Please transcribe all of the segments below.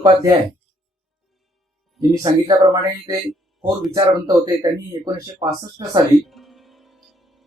उपाध्याय. यांनी सांगितल्याप्रमाणे ते थोर विचारवंत होते. त्यांनी एकोणीसशे पासष्ट साली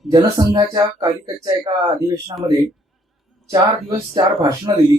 जनसंघाच्या कालिकतच्या एका अधिवेशनामध्ये चार दिवस चार भाषणं दिली.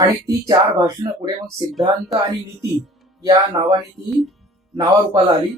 आणि ती चार भाषणं पुढे मग सिद्धांत आणि नीती या नावाने ती नावारूपाला आली.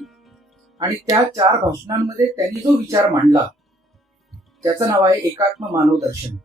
आणि त्या चार भाषणांमध्ये त्यांनी जो विचार मांडला त्याचं नाव आहे एकात्म मानव दर्शन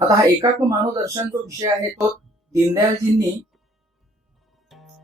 आता हा एकात्म मानवदर्शन जो विषय आहे तो दीनदयालजींनी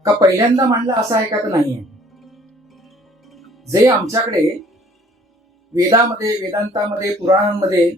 का पहिल्यांदा मांडला असा आहे का तर नाही आहे जे आमच्याकडे वेदामध्ये वेदांतामध्ये पुराणांमध्ये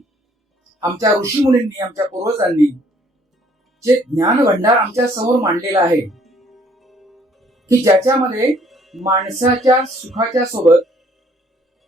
आमच्या ऋषीमुनींनी आमच्या पूर्वजांनी जे ज्ञान भंडार आमच्यासमोर मांडलेला आहे की ज्याच्यामध्ये माणसाच्या सुखाच्या सोबत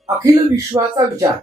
अखिल विश्वाचा विचार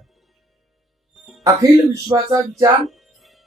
अखिल विश्वाचा विचार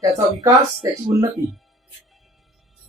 त्याचा विकास त्याची उन्नती.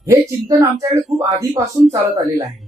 हे चिंतन आमच्याकडे खूप आधीपासून चालत आलेलं आहे.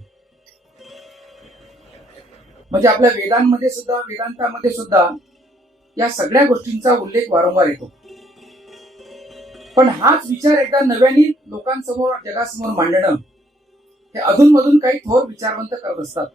म्हणजे आपल्या वेदांमध्ये सुद्धा वेदांतामध्ये सुद्धा या सगळ्या गोष्टींचा उल्लेख वारंवार येतो. पण हाच विचार एकदा नव्याने लोकांसमोर जगासमोर मांडणं हे अधूनमधून काही थोर विचारवंत करत असतात.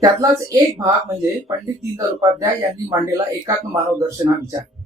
त्यातलाच एक भाग म्हणजे पंडित दीनदयाल उपाध्याय यांनी मांडलेला एकात्म मानव दर्शन हा विचार.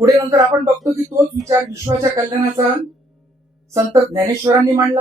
पुढे नंतर आपण बघतो की तोच विचार विश्वाच्या कल्याणाचा संत ज्ञानेश्वरांनी मांडला.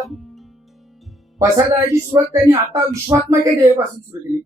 पसारदाराची सुरुवात त्यांनी आता विश्वात्मक देवेपासून सुरू केली.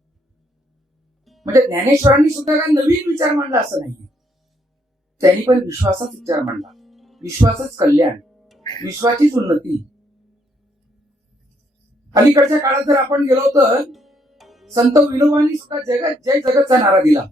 म्हणजे ज्ञानेश्वरांनी सुद्धा काय नवीन विचार मांडला असं नाही. त्यांनी पण विश्वासाच विचार मांडला. विश्वासच कल्याण. विश्वाचीच उन्नती. अलीकडच्या काळात जर आपण गेलो तर संत विनोबांनी सुद्धा जगत जय जगतचा नारा दिला.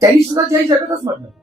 त्यांनी सुद्धा जय जगतच म्हटलं.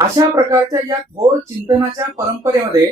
अशा प्रकारच्या या थोर चिंतनाच्या परंपरेमध्ये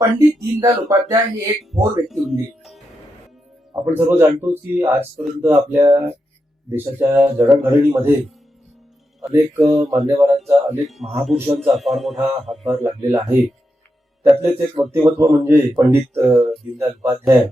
पंडित दीनदयाल उपाध्याय हे एक थोर व्यक्ती होते. आपण सर्व जाणतो की आजपर्यंत आपल्या देशाच्या जडणघडणीमध्ये अनेक मान्यवरांचा अनेक महापुरुषांचा फार मोठा हातभार लागलेला आहे. त्यातलेच एक व्यक्तिमत्व म्हणजे पंडित दीनदयाल उपाध्याय.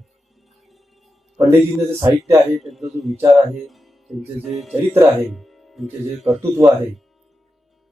पंडितजींचं जे साहित्य आहे त्यांचा जो विचार आहे त्यांचे जे चरित्र आहे त्यांचे जे कर्तृत्व आहे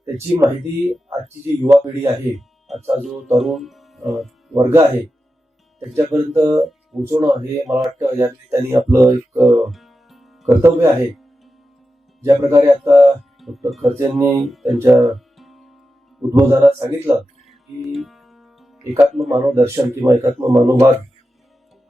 त्याची माहिती आजची जी युवा पिढी आहे आजचा जो तरुण वर्ग आहे त्यांच्यापर्यंत पोहोचवणं हे मला वाटतं या त्यांनी आपलं एक कर्तव्य आहे. ज्या प्रकारे आता डॉक्टर खर्चेंनी त्यांच्या उद्बोधनात सांगितलं की एकात्म मानव दर्शन किंवा एकात्म मानववाद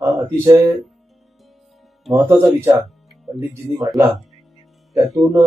हा अतिशय महत्त्वाचा विचार पंडितजींनी मांडला. त्यातून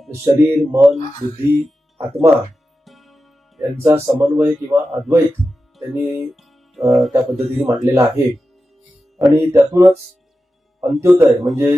आपलं शरीर मन बुद्धी आत्मा यांचा समन्वय किंवा अद्वैत त्यांनी त्या पद्धतीने मांडलेला आहे. आणि त्यातूनच अंत्योदय म्हणजे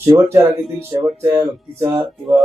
शेवटच्या रागेतील शेवटच्या व्यक्तीचा किंवा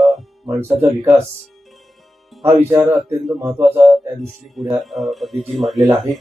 माणसाचा विकास हा विचार अत्यंत महत्त्वाचा त्या दृष्टीने पुढ्या पद्धतीने मांडलेला आहे.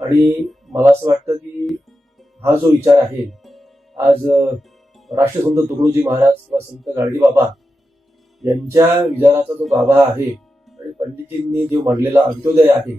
आणि मला असं वाटतं की हा जो विचार आहे आज राष्ट्रसंत तुकडोजी महाराज किंवा संत गाडगी बाबा यांच्या विचाराचा जो गाभा आहे आणि पंडितजींनी जो मांडलेला अंत्योदय आहे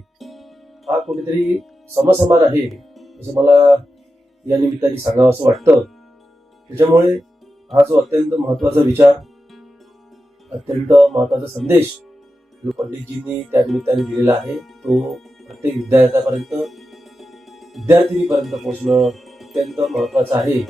हा कुठेतरी समसमान आहे असं मला या निमित्ताने सांगावं असं वाटतं. त्याच्यामुळे हा जो अत्यंत महत्त्वाचा विचार अत्यंत महत्त्वाचा संदेश जो पंडितजींनी त्या निमित्ताने दिलेला आहे तो प्रत्येक विद्यार्थ्यापर्यंत विद्यार्थिनीपर्यंत पोहोचणं अत्यंत महत्वाचं आहे.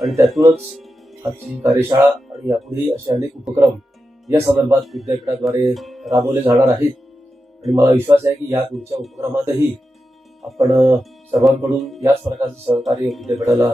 आणि त्यातूनच आजची कार्यशाळा आणि यापुढे असे अनेक उपक्रम या संदर्भात विद्यापीठाद्वारे राबवले जाणार आहेत. आणि मला विश्वास आहे की या पुढच्या उपक्रमातही आपण सर्वांकडून याच प्रकारचं सहकार्य विद्यापीठाला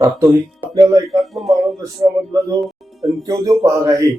प्राप्त होईल. आपल्याला एकात्म मानवदर्शनामधला जो अंत्योदय भाग आहे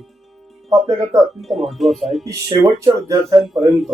हा आपल्याकरता अत्यंत महत्त्वाचा आहे की शेवटच्या विद्यार्थ्यांपर्यंत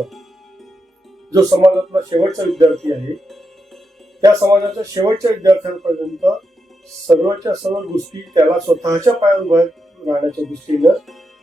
जो समाजातला शेवटचा विद्यार्थी आहे त्या समाजाच्या शेवटच्या विद्यार्थ्यांपर्यंत सर्वच्या सर्व गोष्टी त्याला स्वतःच्या पायावर उभ्या राहण्याच्या दृष्टीनं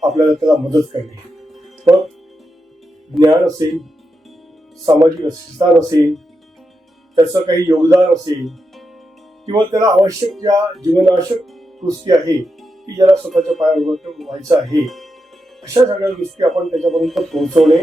आपल्याला त्याला मदत करणे पण ज्ञान असेल सामाजिक स्थान असेल त्याचं काही योगदान असेल किंवा त्याला आवश्यक ज्या जीवनावश्यक गोष्टी आहे की ज्याला स्वतःच्या पायावर उभं व्हायचं आहे अशा सगळ्या गोष्टी आपण त्याच्यापर्यंत पोहोचवणे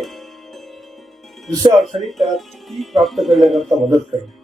दुसऱ्या अर्थाने त्याला ती प्राप्त करण्याकरता मदत करणे.